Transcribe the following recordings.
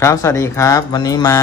ครับ สวัสดีครับ วันนี้มา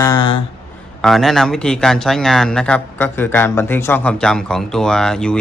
แนะนำวิธีการใช้งานนะครับ ก็คือการบันทึกช่องความจำของตัว UV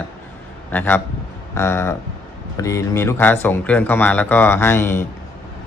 808นะครับอพอดีมีลูกค้าส่งเครื่องเข้ามาแล้วก็ให้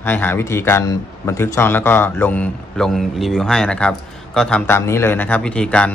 ให้หาวิธีการบันทึกช่องแล้วก็ลงลงรีวิวให้นะครับ ก็ทำตามนี้เลยนะครับ วิธีการ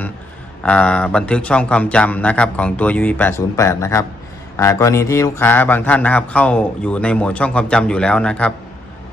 บันทึกช่องความจำนะครับของตัว UV 808นะครับกรณีที่ลูกค้าบางท่านนะครับ เข้าอยู่ในโหมดช่องความจำอยู่แล้วนะครับ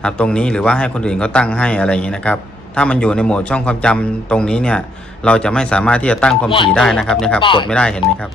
ครับตรงนี้หรือว่าให้คนอื่นเขาตั้งให้อะไรอย่างนี้นะครับ ถ้ามันอยู่ในโหมดช่องความจำตรงนี้เนี่ย เราจะไม่สามารถที่จะตั้งความถี่ได้นะครับนี่ยครับ กดไม่ได้เห็นไหมครับ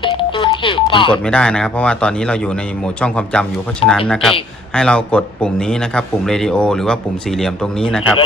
มันกดไม่ได้นะครับ เพราะว่าตอนนี้เราอยู่ในโหมดช่องความจำอยู่เพราะฉะนั้นนะครับ ให้เรากดปุ่มนี้นะครับ ปุ่มเรดิโอหรือว่าปุ่มสี่เหลี่ยมตรงนี้นะครับ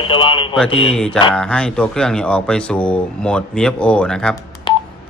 เพื่อที่จะให้ตัวเครื่องนี้ออกไปสู่โหมด VFO นะครับ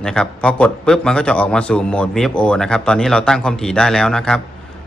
นะครับพอกดปุ๊บมันก็จะออกมาสู่โหมด VFO นะครับตอนนี้เราตั้งความถี่ได้แล้วนะครับ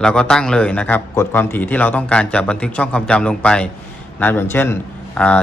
เราก็ตั้งเลยนะครับ กดความถี่ที่เราต้องการจะบันทึกช่องความจำลงไปนะอย่างเช่น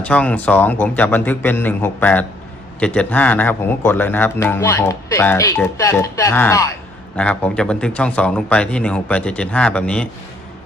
ช่อง 2 ผมจะบันทึกเป็น 168 775 นะครับ ผมก็กดเลยนะครับ 168 775 นะครับ ผมจะบันทึกช่อง 2 ลงไปที่ 168 775 แบบนี้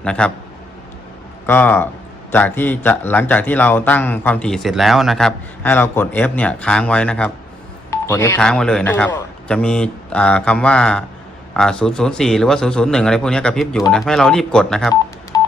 นะครับ ก็จากที่จะหลังจากที่เราตั้งความถี่เสร็จแล้วนะครับ ให้เรากด F เนี่ยค้างไว้นะครับ กด F ค้างไว้เลยนะครับ จะมีอ่าคำว่าอ่า004 หรือว่า 001 อะไรพวกนี้กระพริบอยู่นะให้เรารีบกดนะครับ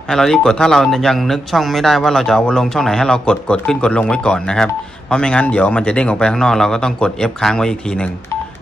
ให้เรารีบกดถ้าเรายังนึกช่องไม่ได้ว่าเราจะเอาลงช่องไหนให้เรากดกดขึ้นกดลงไว้ก่อนนะครับ เพราะไม่งั้นเดี๋ยวมันจะเด้งออกไปข้างนอกเราก็ต้องกด F ค้างไว้อีกทีหนึ่ง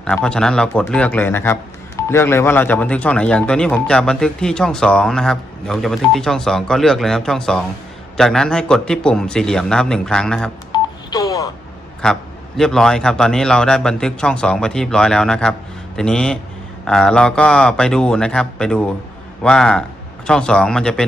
นะเพราะฉะนั้นเรากดเลือกเลยนะครับ เลือกเลยว่าเราจะบันทึกช่องไหนอย่างตัวนี้ผมจะบันทึกที่ช่อง2นะครับเดี๋ยวผมจะบันทึกที่ช่อง 2 ก็เลือกเลยนะครับช่อง 2 จากนั้นให้กดที่ปุ่มสี่เหลี่ยมนะครับหนึ่งครั้งนะครับ Store. ครับเรียบร้อยครับ ตอนนี้เราได้บันทึกช่อง2ไปที่เรียบร้อยแล้วนะครับ ทีนี้อ่าเราก็ไปดูนะครับไปดูว่า ช่อง 2 มันจะเป็น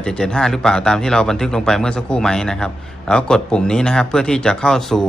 168775 หรือเปล่าตามที่เราบันทึกลงไปเมื่อสักครู่ไหมนะครับแล้วก็กดปุ่มนี้นะครับเพื่อที่จะเข้าสู่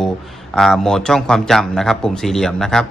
โหมดช่องความจำนะครับ ปุ่มสี่เหลี่ยมนะครับ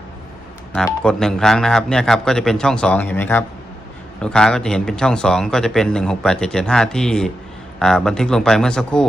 นะครับกด 1 ครั้งนะครับเนี่ยครับก็จะเป็นช่อง 2 เห็นไหมครับ ลูกค้าก็จะเห็นเป็นช่อง 2 ก็จะเป็น 168775 ที่อ่าบันทึกลงไปเมื่อสักครู่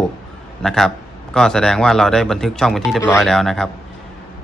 นะครับ ก็แสดงว่าเราได้บันทึกช่องไปที่เรียบร้อยแล้วนะครับ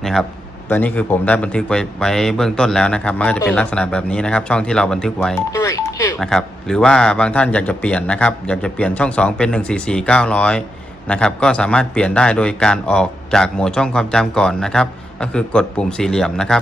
นี่ครับ ตัวนี้คือผมได้บันทึกไว้ไว้เบื้องต้นแล้วนะครับ มันก็จะเป็นลักษณะแบบนี้นะครับ ช่องที่เราบันทึกไว้ Three, two. นะครับหรือว่าบางท่านอยากจะเปลี่ยนนะครับ อยากจะเปลี่ยนช่อง 2 เป็น 1 4 4 900นะครับก็สามารถเปลี่ยนได้โดยการออกจากโหมดช่องความจำก่อนนะครับ ก็คือกดปุ่มสี่เหลี่ยมนะครับ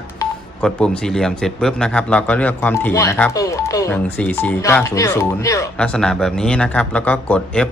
กดปุ่มสี่เหลี่ยมเสร็จปุ๊บนะครับ เราก็เลือกความถี่ One, นะครับ four, four. 1 4 4 9 0 0 ลักษณะแบบนี้นะครับ แล้วก็กด F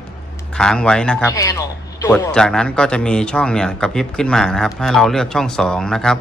ค้างไว้นะครับ Panel. กดจากนั้นก็จะมีช่องเนี่ยกระพริบขึ้นมานะครับ ให้เราเลือกช่อง2นะครับ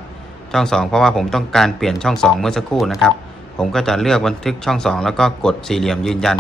ช่อง 2 เพราะว่าผมต้องการเปลี่ยนช่อง 2 เมื่อสักครู่นะครับ ผมก็จะเลือกบันทึกช่อง 2 แล้วก็กดสี่เหลี่ยมยืนยัน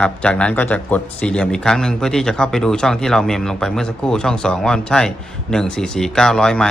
ครับจากนั้นก็จะกดสี่เหลี่ยมอีกครั้งหนึ่งเพื่อที่จะเข้าไปดูช่องที่เราเมมลงไปเมื่อสักครู่ช่อง 2 ว่ามันใช่ 1 4 4 900ไหม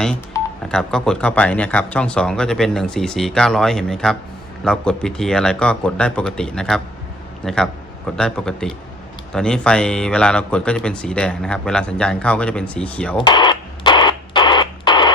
นะครับก็กดเข้าไปเนี่ยครับช่อง 2 ก็จะเป็น 1 4 4 900 เห็นไหมครับ เรากดพีทีอะไรก็กดได้ปกตินะครับนะครับ กดได้ปกติ ตอนนี้ไฟเวลาเรากดก็จะเป็นสีแดงนะครับ เวลาสัญญาณเข้าก็จะเป็นสีเขียว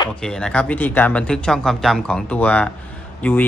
โอเคนะครับ วิธีการบันทึกช่องความจำของตัว UV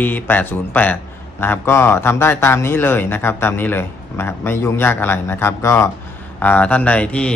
808นะครับ ก็ทำได้ตามนี้เลยนะครับ ตามนี้เลยนะครับ ไม่ยุ่งยากอะไรนะครับ ก็ท่านใดที่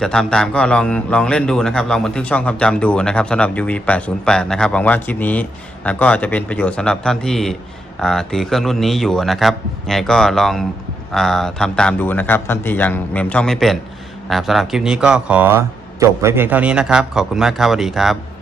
จะทำตามก็ลองลองเล่นดูนะครับ ลองบันทึกช่องความจำดูนะครับสำหรับ UV 808นะครับหวังว่าคลิปนี้นะก็จะเป็นประโยชน์สำหรับท่านที่ถือเครื่องรุ่นนี้อยู่นะครับไงก็ลอง อาทำตามดูนะครับท่านที่ยังเมมช่องไม่เป็นนะครับสำหรับคลิปนี้ก็ขอจบไว้เพียงเท่านี้นะครับ ขอบคุณมากครับสวัสดีครับ